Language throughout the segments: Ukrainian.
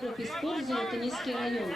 профіспорт Золотоніський район.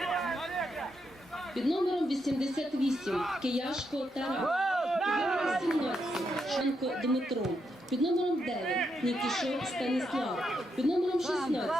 Під номером 88 Кияшко Тарас. Під номером 17 Шенко Дмитро. Під номером 9 Нікішов Станіслав. Під номером 16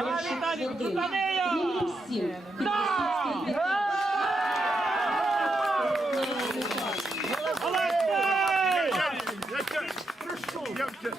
Борщик Вадим. Під номером 7 Підлісницький Віталій.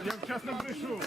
Я вчасно прийшов.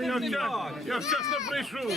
Я, вчасно, я вчасно прийшов.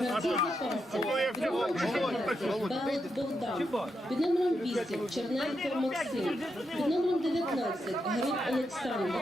Гравці запасів. Під номером 14 Белик Богдан. Під номером 8 Черненко Максим. Під номером 19 Гриб Олександр.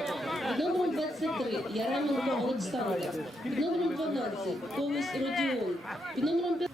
Під номером 23 Яременко Олександр. Під номером 12 Повіс Родіон. Під номером 15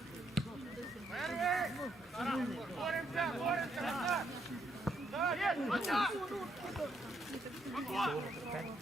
Зараз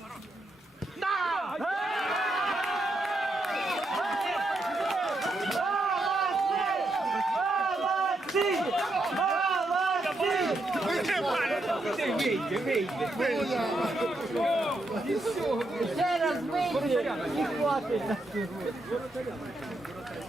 вийде і хватить.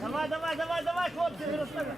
Давай, давай, давай, давай, хлопці, не розслабляйся.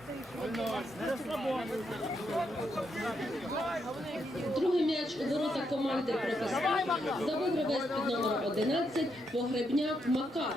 Другий м'яч у ворота команди професпорт забив гравець під номером 11 Погребняк Макар.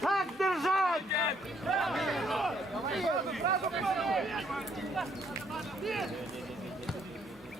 Так держать! Давай,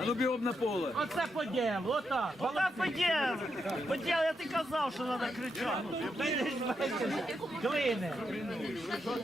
А ну бігом на поле. Оце поділ, отак. Отак поділ. Поділ, я ти казав, що треба кричати. Глини.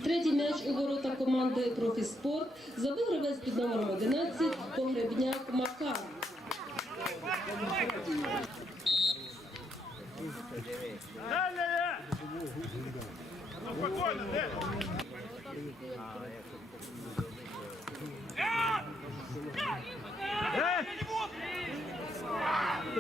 Третій м'яч у ворота команди профіспорт забив гравець під номером 11 Погребняк Макар. Ну,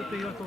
спокійно, де?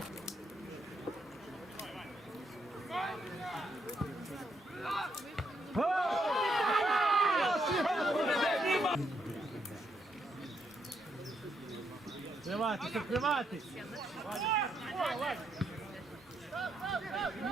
Криватись, відкриватись.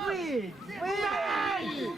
Вийдь! Вийдь!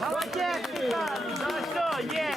Молодець, Віталій! За що є?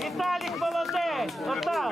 Віталік молодець! Отак!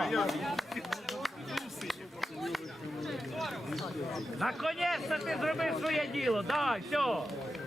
Наконець-то ти зробив своє діло, давай, все.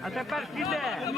А тепер піде.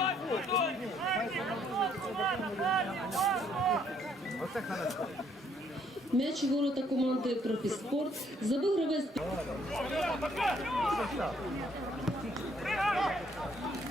М'яч ворота команди профіспорт забив гравець під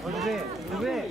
Диви, диви.